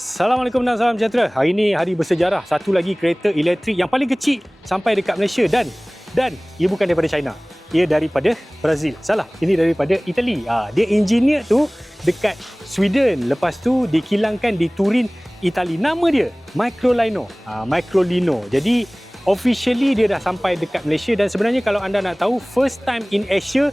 Assalamualaikum dan salam sejahtera. Hari ini hari bersejarah. Satu lagi kereta elektrik yang paling kecil sampai dekat Malaysia dan dan ia bukan daripada China. Ia daripada Brazil. Salah, ini daripada Itali. Ha, dia engineer tu dekat Sweden. Lepas tu dikilangkan di Turin, Itali. Nama dia Microlino. Ha, Microlino. Jadi officially dia dah sampai dekat Malaysia dan sebenarnya kalau anda nak tahu first time in Asia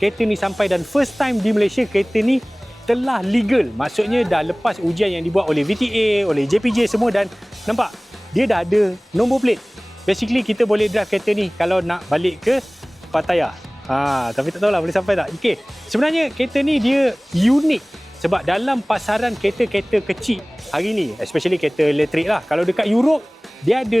kereta ni sampai dan first time di Malaysia kereta ni telah legal. Maksudnya dah lepas ujian yang dibuat oleh VTA, oleh JPJ semua dan nampak dia dah ada nombor plate. Basically kita boleh drive kereta ni kalau nak balik ke Pattaya. Ha, tapi tak tahulah boleh sampai tak. Okey. Sebenarnya kereta ni dia unik sebab dalam pasaran kereta-kereta kecil hari ni, especially kereta elektrik lah. Kalau dekat Europe, dia ada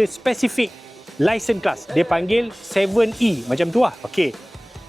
spesifik license class. Dia panggil 7E macam tu lah. Okey.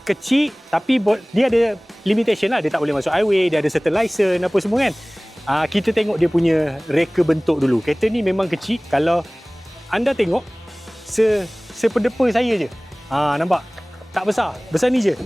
Kecil tapi dia ada limitation lah. Dia tak boleh masuk highway dia ada certain license apa semua kan. Uh, kita tengok dia punya reka bentuk dulu. Kereta ni memang kecil. Kalau anda tengok se sepedepa saya je. Uh, nampak? Tak besar. Besar ni je.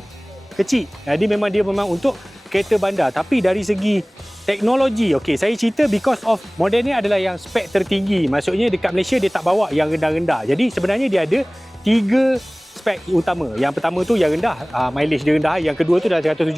Kecil. Jadi memang dia memang untuk kereta bandar. Tapi dari segi teknologi okey saya cerita because of model ni adalah yang spek tertinggi. Maksudnya dekat Malaysia dia tak bawa yang rendah-rendah. Jadi sebenarnya dia ada tiga spek utama. Yang pertama tu yang rendah, uh, mileage dia rendah. Yang kedua tu dalam 170.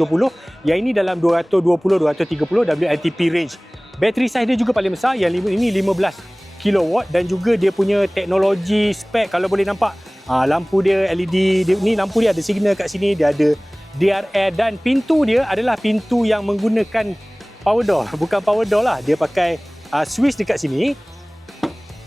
Yang ini dalam 220-230 WLTP range. Bateri size dia juga paling besar. Yang ini 15 kilowatt dan juga dia punya teknologi spek kalau boleh nampak uh, lampu dia LED dia, ni lampu dia ada signal kat sini dia ada DRL dan pintu dia adalah pintu yang menggunakan power door bukan power door lah dia pakai uh, switch dekat sini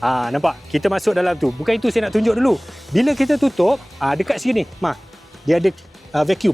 Ha, nampak? Kita masuk dalam tu. Bukan itu saya nak tunjuk dulu. Bila kita tutup, ha, dekat sini, mah, dia ada uh, vacuum.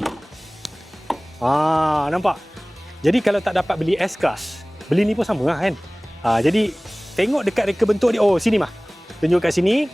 Ha, nampak? Jadi kalau tak dapat beli S-Class, beli ni pun sama lah kan? Ha, jadi tengok dekat reka bentuk dia. Oh, sini mah. Tunjuk kat sini.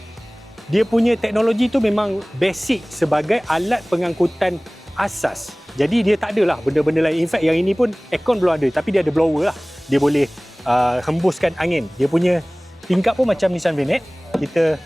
Dia punya teknologi tu memang basic sebagai alat pengangkutan asas. Jadi dia tak adalah benda-benda lain. In fact yang ini pun aircon belum ada tapi dia ada blower lah. Dia boleh uh, hembuskan angin. Dia punya tingkap pun macam Nissan Venet. Kita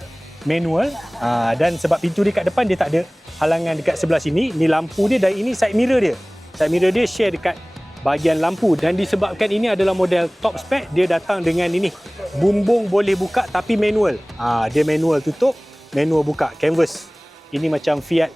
manual aa, ah, dan sebab pintu dia kat depan dia tak ada halangan dekat sebelah sini. Ni lampu dia dan ini side mirror dia. Side mirror dia share dekat bahagian lampu. Dan disebabkan ini adalah model top spec dia datang dengan ini. Bumbung boleh buka tapi manual. Aa, ah, dia manual tutup manual buka. Canvas. Ini macam Fiat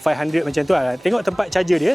500 macam tu lah. tengok tempat charger dia.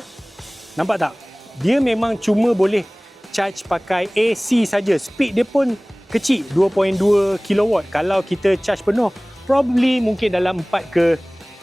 Nampak tak? Dia memang cuma boleh charge pakai AC saja. Speed dia pun kecil 2.2 kilowatt. Kalau kita charge penuh probably mungkin dalam 4 ke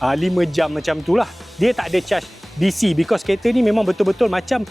uh, ah, 5 jam macam tu lah. Dia tak ada charge DC because kereta ni memang betul-betul macam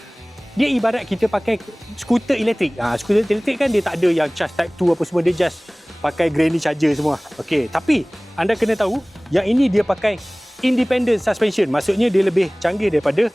dia ibarat kita pakai skuter elektrik. Ha, skuter elektrik kan dia tak ada yang charge type 2 apa semua. Dia just pakai granny charger semua. Okey, tapi anda kena tahu yang ini dia pakai independent suspension. Maksudnya dia lebih canggih daripada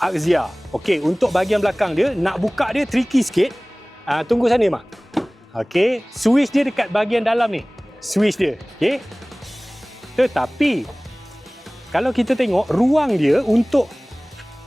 Axia. Okey, untuk bahagian belakang dia nak buka dia tricky sikit. Uh, tunggu sana mak Okey, switch dia dekat bahagian dalam ni. Switch dia, okey. Tetapi kalau kita tengok ruang dia untuk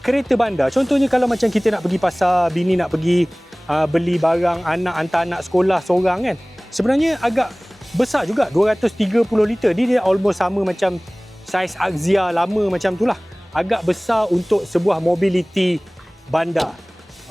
kereta bandar, contohnya kalau macam kita nak pergi pasar, bini nak pergi uh, beli barang anak hantar anak sekolah seorang kan. Sebenarnya agak besar juga 230 liter. Dia, dia almost sama macam saiz Axia lama macam tu lah. Agak besar untuk sebuah mobility bandar.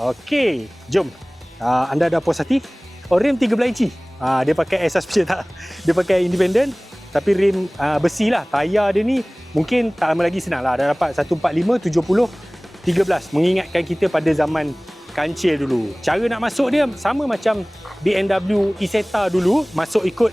Okey, jom. Uh, anda dah puas hati? Oh rim 13 inci. Ha, dia pakai air suspension tak. Dia pakai independent tapi rim uh, besi lah. Tayar dia ni mungkin tak lama lagi senang lah. Dah dapat 145 70 13 mengingatkan kita pada zaman kancil dulu. Cara nak masuk dia sama macam BMW Isetta dulu masuk ikut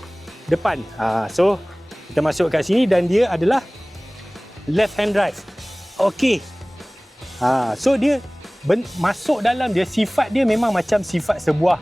depan. Ha, so kita masuk kat sini dan dia adalah left hand drive. Okey. Ha, so dia masuk dalam dia sifat dia memang macam sifat sebuah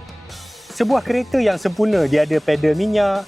sebuah kereta yang sempurna. Dia ada pedal minyak,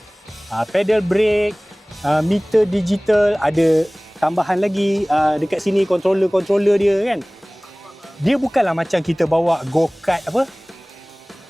uh, pedal brake, uh, meter digital, ada tambahan lagi uh, dekat sini controller-controller dia kan. Dia bukanlah macam kita bawa go-kart apa?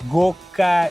Go-kart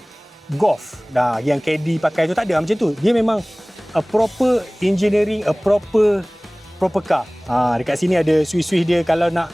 golf. Dah yang KD pakai tu tak ada macam tu. Dia memang a proper engineering, a proper proper car. Ha, dekat sini ada switch-switch dia kalau nak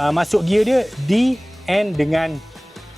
uh, masuk gear dia D, N dengan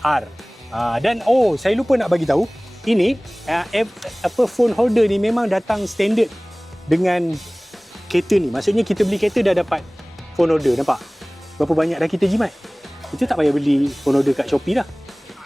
R. Uh, dan oh saya lupa nak bagi tahu ini uh, apa phone holder ni memang datang standard dengan kereta ni. Maksudnya kita beli kereta dah dapat phone holder nampak. Berapa banyak dah kita jimat. Itu tak payah beli phone holder kat Shopee dah.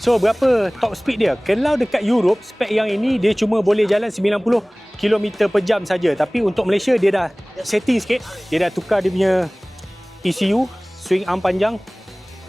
So berapa top speed dia? Kalau dekat Europe, spek yang ini dia cuma boleh jalan 90 km per jam saja. Tapi untuk Malaysia dia dah setting sikit. Dia dah tukar dia punya ECU, swing arm panjang,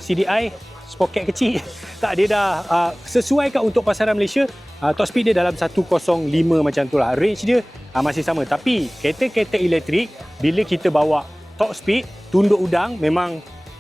CDI, sprocket kecil. Tak, dia dah uh, sesuaikan untuk pasaran Malaysia. Uh, top speed dia dalam 105 macam tu lah. Range dia uh, masih sama. Tapi kereta-kereta elektrik, bila kita bawa top speed, tunduk udang, memang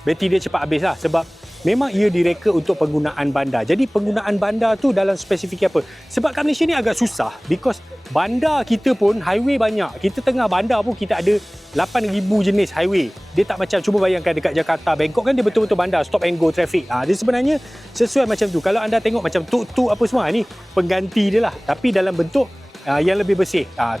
bateri dia cepat habis lah. Sebab memang ia direka untuk penggunaan bandar. Jadi penggunaan bandar tu dalam spesifik apa? Sebab kat Malaysia ni agak susah because bandar kita pun highway banyak. Kita tengah bandar pun kita ada 8,000 jenis highway. Dia tak macam cuba bayangkan dekat Jakarta, Bangkok kan dia betul-betul bandar, stop and go traffic. Ha, dia sebenarnya sesuai macam tu. Kalau anda tengok macam tuk-tuk apa semua, ni pengganti dia lah. Tapi dalam bentuk uh, yang lebih bersih, uh,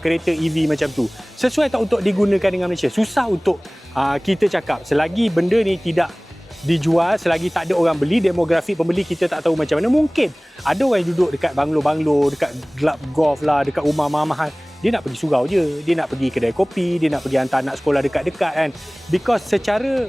kereta EV macam tu. Sesuai tak untuk digunakan dengan Malaysia? Susah untuk uh, kita cakap. Selagi benda ni tidak dijual selagi tak ada orang beli demografi pembeli kita tak tahu macam mana. Mungkin ada orang yang duduk dekat banglo-banglo dekat gelap golf lah dekat rumah mahal dia nak pergi surau je. Dia nak pergi kedai kopi dia nak pergi hantar anak sekolah dekat-dekat kan. Because secara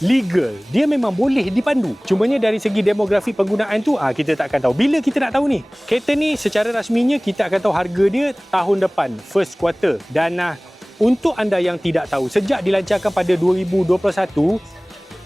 legal dia memang boleh dipandu. Cumanya dari segi demografi penggunaan tu ah kita tak akan tahu. Bila kita nak tahu ni? Kereta ni secara rasminya kita akan tahu harga dia tahun depan first quarter. Dan ah, untuk anda yang tidak tahu sejak dilancarkan pada 2021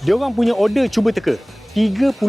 dia orang punya order cuba teka. 35,000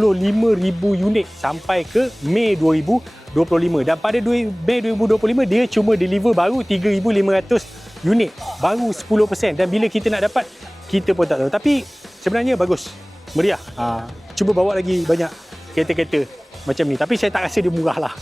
unit sampai ke Mei 2025 dan pada Mei 2025 dia cuma deliver baru 3,500 unit. Baru 10% dan bila kita nak dapat kita pun tak tahu. Tapi sebenarnya bagus. Meriah. Ha, cuba bawa lagi banyak kereta-kereta macam ni. Tapi saya tak rasa dia murah lah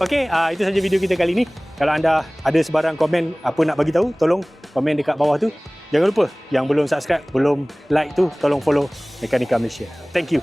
Okey, uh, itu saja video kita kali ini. Kalau anda ada sebarang komen apa nak bagi tahu, tolong komen dekat bawah tu. Jangan lupa yang belum subscribe, belum like tu, tolong follow Mekanika Malaysia. Thank you.